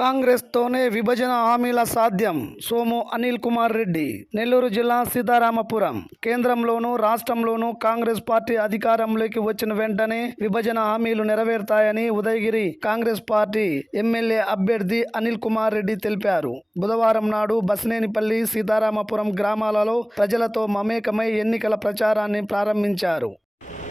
కాంగ్రెస్తోనే విభజన హామీల సాధ్యం సోము అనిల్ కుమార్ రెడ్డి. నెల్లూరు జిల్లా సీతారామపురం కేంద్రంలోనూ రాష్ట్రంలోనూ కాంగ్రెస్ పార్టీ అధికారంలోకి వచ్చిన వెంటనే విభజన హామీలు నెరవేరుతాయని ఉదయగిరి కాంగ్రెస్ పార్టీ ఎమ్మెల్యే అభ్యర్థి అనిల్ కుమార్ రెడ్డి తెలిపారు. బుధవారం నాడు బస్నేనిపల్లి సీతారామపురం గ్రామాలలో ప్రజలతో మమేకమై ఎన్నికల ప్రచారాన్ని ప్రారంభించారు.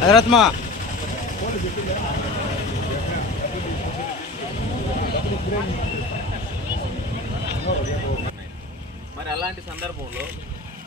హజరత్మా మరి అలాంటి సందర్భంలో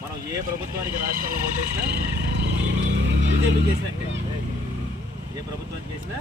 మనం ఏ ప్రభుత్వానికి రాష్ట్రంలో ఓటేసినా బీజేపీకి వేసినట్టే ఏ ప్రభుత్వానికి వేసినా